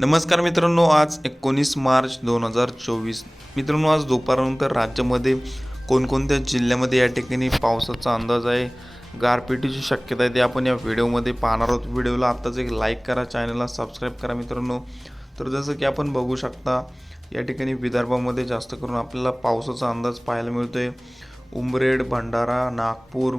नमस्कार मित्रांनो आज एकोणीस मार्च दोन हजार चोवीस. मित्रांनो आज दुपारनंतर राज्यामध्ये कोणकोणत्या जिल्ह्यामध्ये या ठिकाणी पावसाचा अंदाज आहे? गारपिटीची शक्यता आहे ते आपण या व्हिडिओमध्ये पाहणार आहोत. व्हिडिओला आत्ताच एक लाईक करा चॅनलला सबस्क्राईब करा मित्रांनो. तर जसं की आपण बघू शकता या ठिकाणी विदर्भामध्ये जास्त करून आपल्याला पावसाचा अंदाज पाहायला मिळतोय. उमरेड भंडारा नागपूर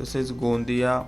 तसेच गोंदिया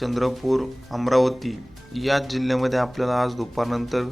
चंद्रपूर अमरावती या जिल्ह्यामध्ये आपल्याला आज दुपारनंतर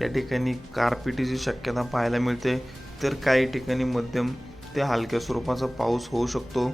या ठिकाणी गारपिटीची शक्यता पाहायला मिळते. तर काही ठिकाणी मध्यम ते हलक्या स्वरूपाचा पाऊस होऊ शकतो.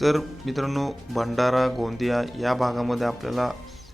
तर मित्रांनो भंडारा गोंदिया या भागामध्ये आपल्याला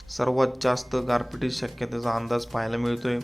सर्वात जास्त गारपिटी शक्यतेचा अंदाज पाहायला मिळतोय.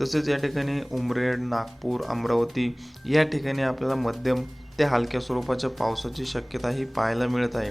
तसेच या ठिकाणी उमरेड नागपूर अमरावती या ठिकाणी आपल्याला मध्यम ते हलक्या स्वरूपाच्या पावसाची शक्यताही पाहायला मिळत आहे.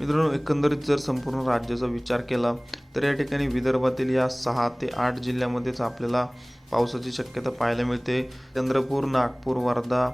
मित्रांनो एकंदरीत जर संपूर्ण राज्याचा विचार केला तर या ठिकाणी विदर्भातील या सहा ते आठ जिल्ह्यामध्येच आपल्याला पावसाची शक्यता पाहायला मिळते. चंद्रपूर नागपूर वर्धा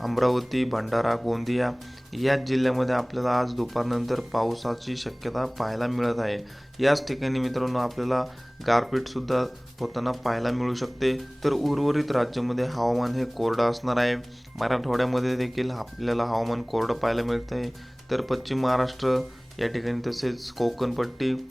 अमरावती भंडारा गोंदिया याच जिल्ह्यामध्ये आपल्याला आज दुपारनंतर पावसाची शक्यता पाहायला मिळत आहे. याच ठिकाणी मित्रांनो आपल्याला गारपीटसुद्धा होताना पाहायला मिळू शकते. तर उर्वरित राज्यामध्ये हवामान हे कोरडं असणार आहे. मराठवाड्यामध्ये देखील आपल्याला हवामान कोरडं पाहायला मिळतं आहे तर पश्चिम महाराष्ट्र या ठिकाणी तसेच कोकणपट्टी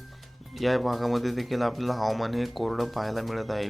या भागामध्ये देखील आपल्याला हवामान हे कोरडं पाहायला मिळत आहे.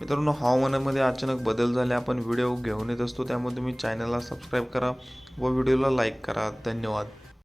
मित्रांनो हवामानामध्ये अचानक बदल झाले आपण व्हिडिओ घेऊन येत असतो. त्यामुळे तुम्ही चॅनलला सबस्क्राईब करा व व्हिडिओला लाईक करा. धन्यवाद.